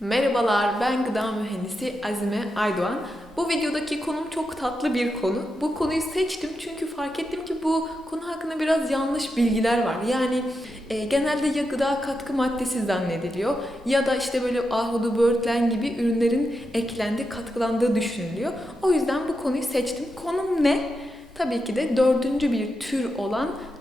Merhabalar, ben gıda mühendisi Azime Aydoğan. Bu videodaki konum çok tatlı bir konu. Bu konuyu seçtim çünkü fark ettim ki bu konu hakkında biraz yanlış bilgiler var. Yani e, genelde ya gıda katkı maddesi zannediliyor ya da işte böyle ahudu, böğürtlen gibi ürünlerin eklendi, katkılandığı düşünülüyor. O yüzden bu konuyu seçtim. Konum ne? Tabii ki de dördüncü bir tür olan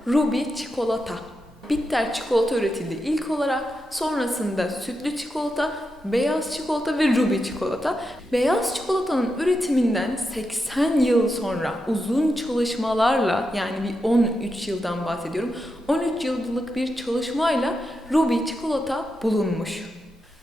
Ruby çikolata. Bitter çikolata üretildi ilk olarak. Sonrasında sütlü çikolata, beyaz çikolata ve ruby çikolata. Beyaz çikolatanın üretiminden 80 yıl sonra uzun çalışmalarla yani bir 13 yıldan bahsediyorum. 13 yıllık bir çalışmayla ruby çikolata bulunmuş.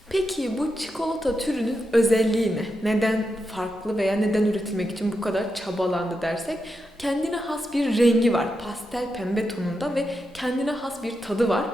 Peki bu çikolata türünün özelliği ne? Neden farklı veya neden üretilmek için bu kadar çabalandı dersek kendine has bir rengi var. Pastel pembe tonunda ve kendine has bir tadı var.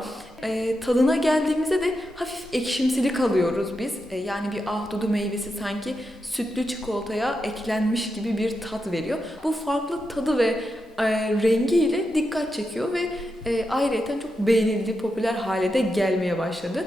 Ee, tadına geldiğimizde de hafif ekşimsilik alıyoruz biz. Ee, yani bir ahdudu meyvesi sanki sütlü çikolataya eklenmiş gibi bir tat veriyor. Bu farklı tadı ve e, rengiyle dikkat çekiyor ve e, ayrıca çok beğenildi, popüler hale de gelmeye başladı.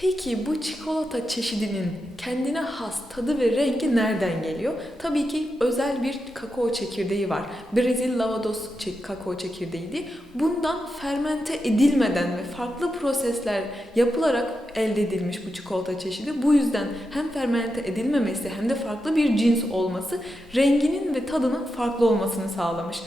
Peki bu çikolata çeşidinin kendine has tadı ve rengi nereden geliyor? Tabii ki özel bir kakao çekirdeği var. Brezil lavados kakao çekirdeğiydi. Bundan fermente edilmeden ve farklı prosesler yapılarak elde edilmiş bu çikolata çeşidi. Bu yüzden hem fermente edilmemesi hem de farklı bir cins olması renginin ve tadının farklı olmasını sağlamış.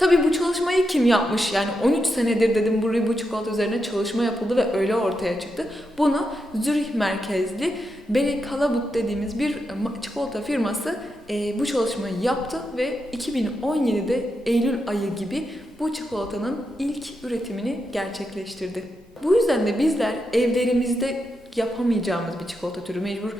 Tabii bu çalışmayı kim yapmış? Yani 13 senedir dedim bu bu çikolata üzerine çalışma yapıldı ve öyle ortaya çıktı. Bunu Zürih merkezli Beli Kalabut dediğimiz bir ma- çikolata firması e, bu çalışmayı yaptı ve 2017'de Eylül ayı gibi bu çikolatanın ilk üretimini gerçekleştirdi. Bu yüzden de bizler evlerimizde yapamayacağımız bir çikolata türü mecbur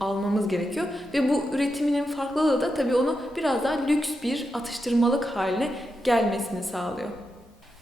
almamız gerekiyor. Ve bu üretiminin farklılığı da tabii onu biraz daha lüks bir atıştırmalık haline gelmesini sağlıyor.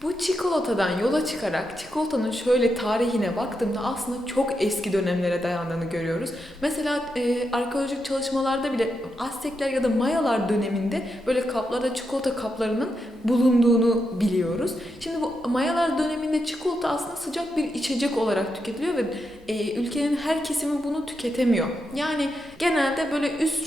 Bu çikolatadan yola çıkarak çikolatanın şöyle tarihine baktığımda aslında çok eski dönemlere dayandığını görüyoruz. Mesela e, arkeolojik çalışmalarda bile Aztekler ya da Mayalar döneminde böyle kaplarda çikolata kaplarının bulunduğunu biliyoruz. Şimdi bu Mayalar döneminde çikolata aslında sıcak bir içecek olarak tüketiliyor ve e, ülkenin her kesimi bunu tüketemiyor. Yani genelde böyle üst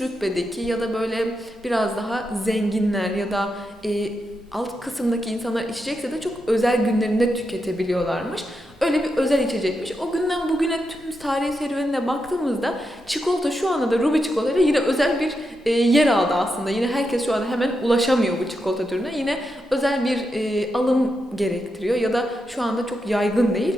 rütbedeki ya da böyle biraz daha zenginler ya da e, alt kısımdaki insanlar içecekse de çok özel günlerinde tüketebiliyorlarmış. Öyle bir özel içecekmiş. O günden bugüne tüm tarihi serüvenine baktığımızda çikolata şu anda da Ruby çikolatayla yine özel bir e, yer aldı aslında. Yine herkes şu anda hemen ulaşamıyor bu çikolata türüne. Yine özel bir e, alım gerektiriyor ya da şu anda çok yaygın değil.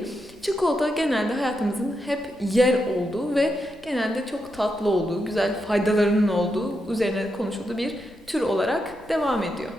Çikolata genelde hayatımızın hep yer olduğu ve genelde çok tatlı olduğu, güzel faydalarının olduğu üzerine konuşulduğu bir tür olarak devam ediyor.